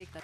Diktat.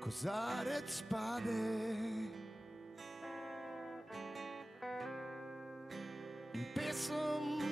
Kozárec páde,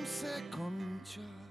se končí.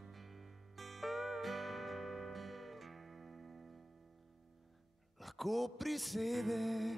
Lahko prisedeš,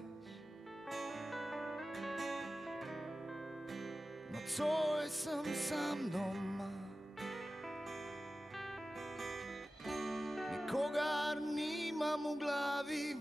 nocoj sem sam doma. Nikogar nimam v glavi,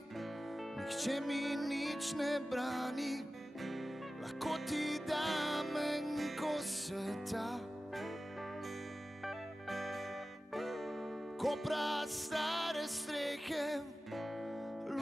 nihče mi nič ne brani, lahko ti dam en kos sveta. Kopra stare strehe,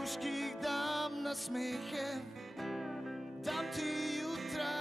luških dam na smehe, dam ti jutra,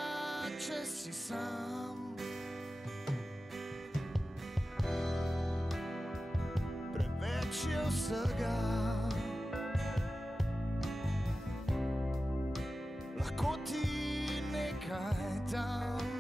če si sam. Preveč je vsega. lahko ti nekaj dam.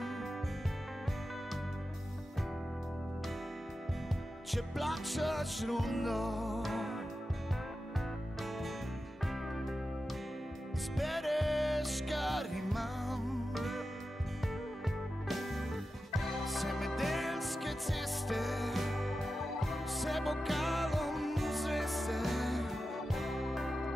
Če plačaš rundo,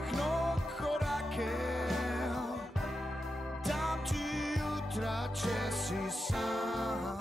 mladih nog korake, dam ti jutra, če si sam.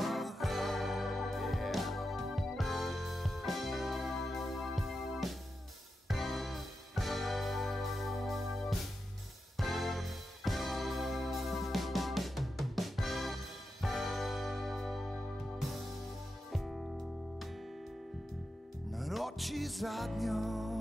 Naroči zadnjo,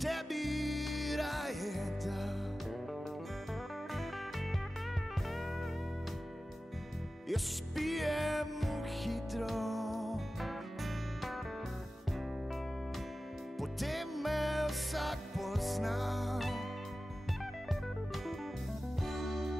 tebi raje da. Jaz pijem hitro, potem me vsak pozna.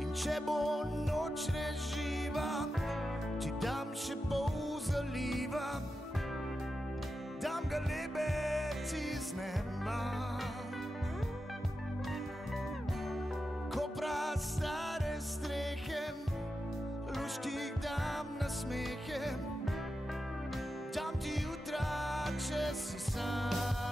In če bo noč reživa, ti dam še pol zaliva, dam ga lebeti z neba.